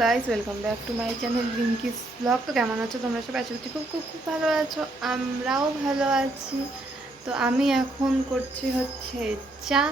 Guys, welcome back to my channel Rinki's blog. তো কেমন আছো তোমরা সবাই? আছো খুব খুব খুব ভালো আছো। আমরাও ভালো আছি। তো আমি এখন করছি হচ্ছে চা।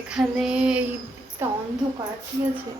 এখানে এইটা অন্ধকার ঠিক আছে?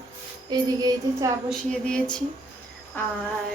এইদিকে এই যে চা বসিয়ে দিয়েছি। আর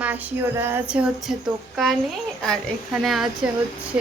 মাসি, ওরা আছে হচ্ছে দোকানে, আর এখানে আছে হচ্ছে,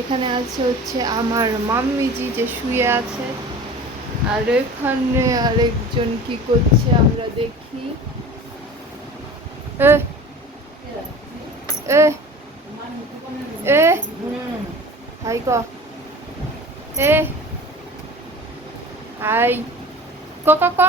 এখানে আছে হচ্ছে আমার মাম্মিজি যে শুয়ে আছে। আর এখানে আরেকজন কি করছে আমরা দেখি। এ এ হাই ক, এ, হাই, ক ক ক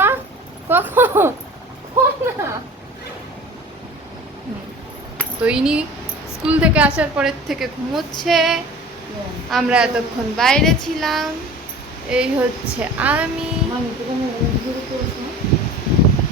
তো ইনি স্কুল থেকে আসার পরের থেকে ঘুমোচ্ছে। আমরা এতক্ষণ বাইরে ছিলাম। এই হচ্ছে আমি।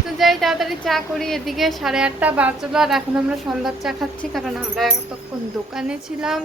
তো যাই তাড়াতাড়ি চা করি এদিকে সাড়ে আটটা বাজলো আর এখন আমরা সন্ধ্যার চা খাচ্ছি কারণ আমরা এতক্ষণ দোকানে ছিলাম।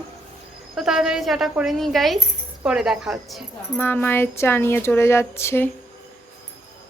তো তাড়াতাড়ি চাটা করে নিই গাইস পরে দেখা হচ্ছে। মা মায়ের চা নিয়ে চলে যাচ্ছে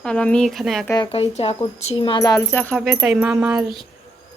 আর আমি এখানে একা একাই চা করছি। মা লাল চা খাবে তাই মা মার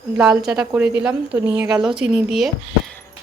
লাল চাটা করে দিলাম তো নিয়ে গেল চিনি দিয়ে।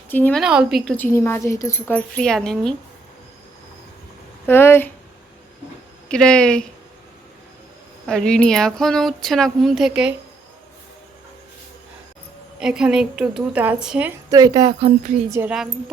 চিনি মানে অল্প একটু চিনি মা যেহেতু সুগার ফ্রি আনেনি। এই, কিরে? রিনি এখনও উঠছে না ঘুম থেকে? এখানে একটু দুধ আছে, তো এটা এখন ফ্রিজে রাখব।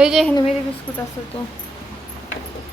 এই যে এখানে মেরি বিস্কুট আছে তো।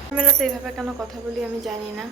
ক্যামেরাতে এইভাবে কেন কথা বলি আমি জানি না।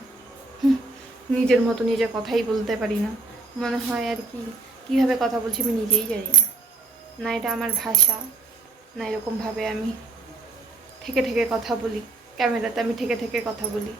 নিজের মতো নিজে কথাই বলতে পারি না। মনে হয় আর কি, কীভাবে কথা বলছি আমি নিজেই জানি না। না এটা আমার ভাষা, না এরকমভাবে আমি থেকে থেকে কথা বলি। ক্যামেরাতে আমি থেকে থেকে কথা বলি।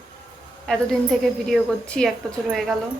এতদিন থেকে ভিডিও করছি, এক বছর হয়ে গেল।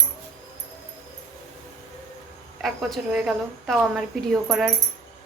এক বছর হয়ে গেল, তাও আমার ভিডিও করার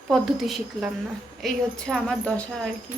পদ্ধতি শিখলাম না। এই হচ্ছে আমার দশা আর কি।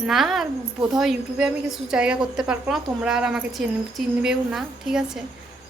না, আর বোধহয় ইউটিউবে আমি কিছু জায়গা করতে পারব না, তোমরা আর আমাকে চিন, চিনবেও না, ঠিক আছে?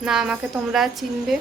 না, আমাকে তোমরা চিনবে।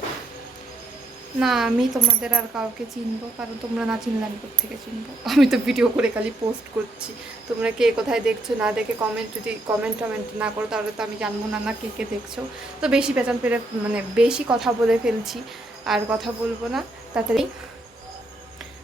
না, আমি তোমাদের আর কাউকে চিনবো, কারণ তোমরা না চিনলে আমি থেকে চিনবো? আমি তো ভিডিও করে খালি পোস্ট করছি। তোমরা কে কোথায় দেখছ না দেখে কমেন্ট যদি কমেন্ট টমেন্ট না করো, তাহলে তো আমি জানব না না কে কে দেখছ। তো বেশি পেঁচাল পেরে মানে বেশি কথা বলে ফেলছি, আর কথা বলব না। তাড়াতাড়ি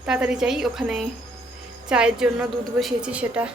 তাড়াতাড়ি যাই, ওখানে চায়ের জন্য দুধ বসিয়েছি, সেটা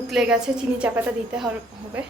উতলে গেছে, চিনি চাপাটা দিতে হবে।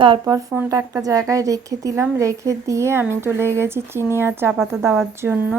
তারপর ফোনটা একটা জায়গায় রেখে দিলাম। রেখে দিয়ে আমি চলে গেছি চিনি আর চা পাতা দেওয়ার জন্য।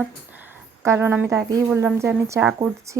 কারণ আমি তাকেই বললাম যে আমি চা করছি।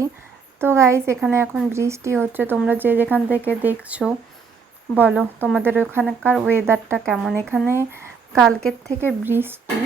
তো গাইস এখানে এখন বৃষ্টি হচ্ছে। তোমরা যে যেখান থেকে দেখছ, বলো তোমাদের ওখানকার ওয়েদারটা কেমন? এখানে কালকের থেকে বৃষ্টি।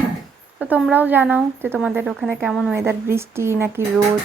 তো তোমরাও জানাও যে তোমাদের ওখানে কেমন ওয়েদার বৃষ্টি নাকি রোদ?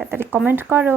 তাড়াতাড়ি কমেন্ট করো।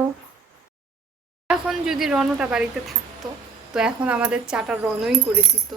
এখন যদি রনটা বাড়িতে থাকতো, তো এখন আমাদের চাটা রনই করে দিত।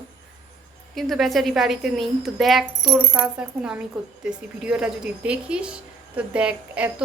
কিন্তু বেচারি বাড়িতে নেই, তো দেখ তোর কাজ এখন আমি করতেছি। ভিডিওটা যদি দেখিস, তো দেখ এত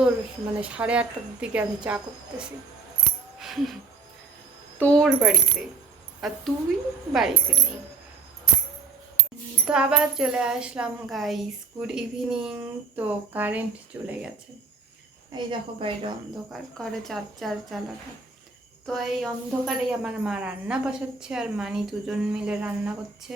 মানে সাড়ে আটটার দিকে আমি চা করতেছি। তোর বাড়িতে আর তুই বাড়িতে নেই। তো আবার চলে আসলাম গাইস গুড ইভিনিং তো কারেন্ট চলে গেছে। এই দেখো বাইরে অন্ধকার করে চার চার চালাটা। তো এই অন্ধকারেই আমার মা রান্না বসাচ্ছে আর মানি দুজন মিলে রান্না করছে।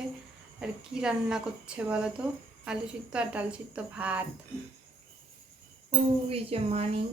আর কি রান্না করছে বলো তো? আলু সিদ্ধ আর ডাল সিদ্ধ ভাত। ওই যে মানি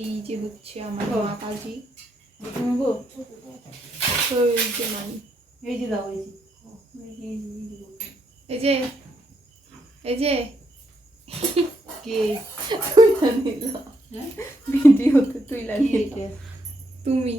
এই যে হচ্ছে আমার মা কাজি তো এই যে মানি। এই যে দাও এই যে। এই যে কে? তুই নিল হ্যাঁ ভিডিওতে তুই লাগিয়ে তুমি।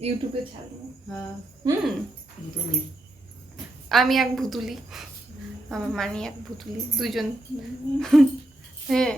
ইউটিউবে ছাড়বো। হ্যাঁ। হুম। আমি এক ভুতুলি আমার মানি এক ভুতুলি দুজন। হ্যাঁ।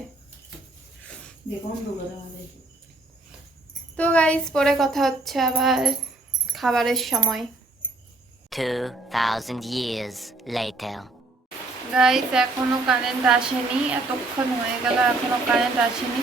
তো গাইস পরে কথা হচ্ছে আবার খাবারের সময়। 2,000 years later. গাইস এখনও কারেন্ট আসেনি, এতক্ষণ হয়ে গেল, এখনও কারেন্ট আসেনি।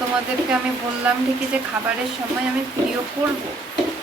তোমাদেরকে আমি বললাম ঠিকই যে খাবারের সময় আমি ভিডিও করব।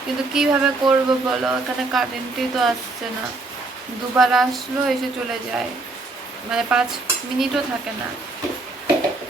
কিন্তু কীভাবে করব বলো? এখানে কারেন্টই তো আসছে না। দুবার আসলো, এসে চলে যায়। মানে পাঁচ মিনিটও থাকে না।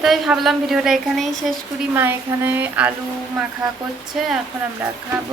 তাই ভাবলাম ভিডিওটা এখানেই শেষ করি। মা এখানে আলু মাখা করছে, এখন আমরা খাব।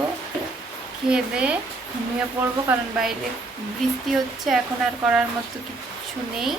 খেয়ে দিয়ে ঘুমিয়ে পড়ব, কারণ বাইরে বৃষ্টি হচ্ছে, এখন আর করার মতো কিছু নেই।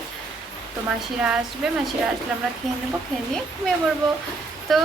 তো মাসিরা আসবে, মাসিরা আসলে আমরা খেয়ে নেব, খেয়ে নিয়ে ঘুমিয়ে পড়ব। তো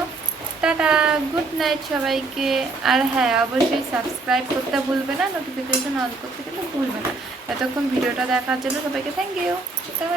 টাটা, গুড নাইট সবাইকে। আর হ্যাঁ অবশ্যই সাবস্ক্রাইব করতে ভুলবে না নোটিফিকেশন অন করতে কিন্তু ভুলবে না। এতক্ষণ ভিডিওটা দেখার জন্য সবাইকে থ্যাংক ইউ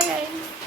গাইস